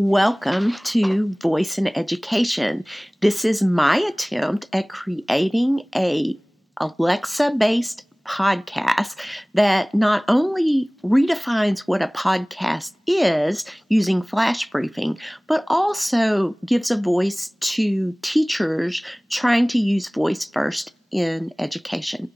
Welcome to Voice in Education. This is my attempt at creating a Alexa-based podcast that not only redefines what a podcast is using flash briefing, but also gives a voice to teachers trying to use voice first in education.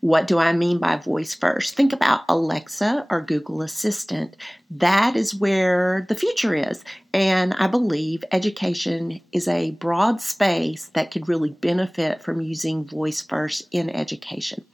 What do I mean by voice first? Think about Alexa or Google Assistant. That is where the future is. And I believe education is a broad space that could really benefit from using voice first in education.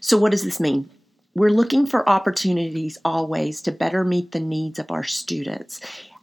So, what does this mean? We're looking for opportunities always to better meet the needs of our students.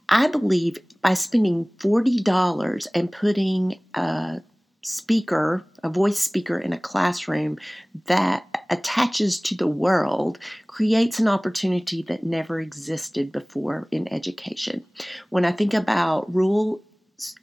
I believe by spending $40 and putting a speaker, a voice speaker in a classroom that attaches to the world creates an opportunity that never existed before in education. When I think about rural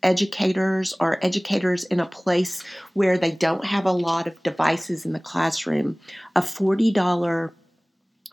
educators or educators in a place where they don't have a lot of devices in the classroom, a $40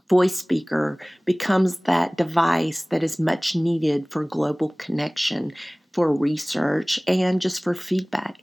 voice speaker becomes that device that is much needed for global connection, for research, and just for feedback.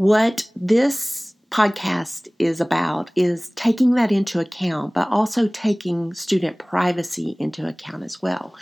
What this podcast is about is taking that into account, but also taking student privacy into account as well.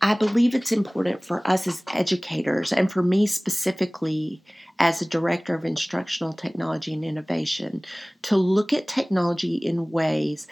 I believe it's important for us as educators, and for me specifically as a director of instructional technology and innovation, to look at technology in ways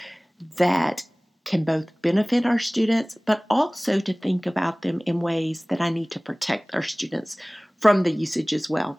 that can both benefit our students, but also to think about them in ways that I need to protect our students from the usage as well.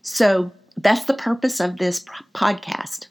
So, that's the purpose of this podcast.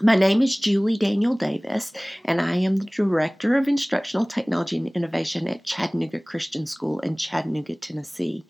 My name is Julie Daniel Davis, and I am the Director of Instructional Technology and Innovation at Chattanooga Christian School in Chattanooga, Tennessee.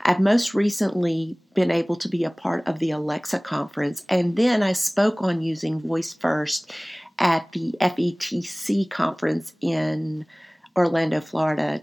I've most recently been able to be a part of the Alexa conference, and then I spoke on using Voice First at the FETC conference in Orlando, Florida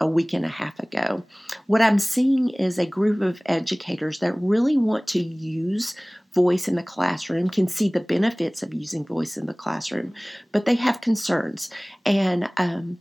a week and a half ago. What I'm seeing is a group of educators that really want to use voice in the classroom, can see the benefits of using voice in the classroom, but they have concerns. And um,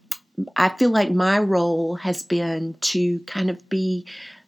I feel like my role has been to kind of be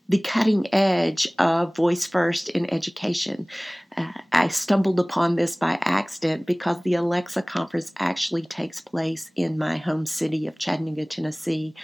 the cutting edge of voice first in education. Uh, I stumbled upon this by accident because the Alexa conference actually takes place in my home city of Chattanooga, Tennessee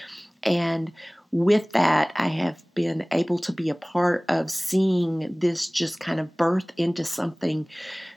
and with that, I have been able to be a part of seeing this just kind of birth into something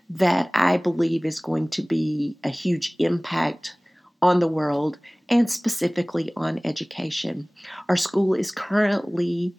that I believe is going to be a huge impact on the world and specifically on education. Our school is currently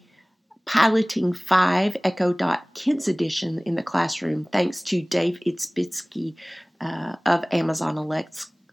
piloting five Echo Dot Kids Edition in the classroom, thanks to Dave Isbitski uh, of Amazon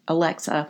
Alexa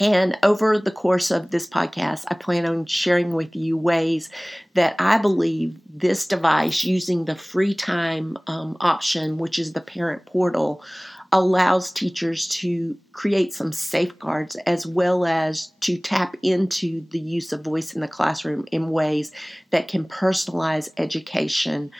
and over the course of this podcast, I plan on sharing with you ways that I believe this device, using the FreeTime um, option, which is the parent portal, allows teachers to create some safeguards as well as to tap into the use of voice in the classroom in ways that can personalize education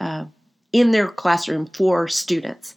uh, in their classroom for students.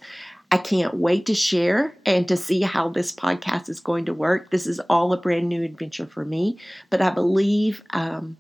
I can't wait to share and to see how this podcast is going to work. This is all a brand new adventure for me, but I believe um,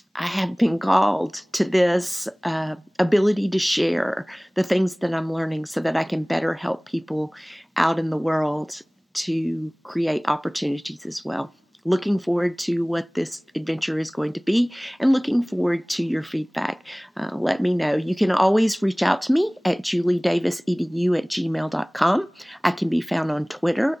I have been called to this uh, ability to share the things that I'm learning so that I can better help people out in the world to create opportunities as well looking forward to what this adventure is going to be and looking forward to your feedback. Uh, let me know. You can always reach out to me at juliedavisedu at gmail.com. I can be found on Twitter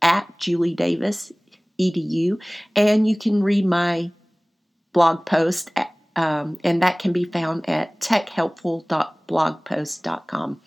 at juliedavisedu, and you can read my blog post, at, um, and that can be found at techhelpful.blogspot.com.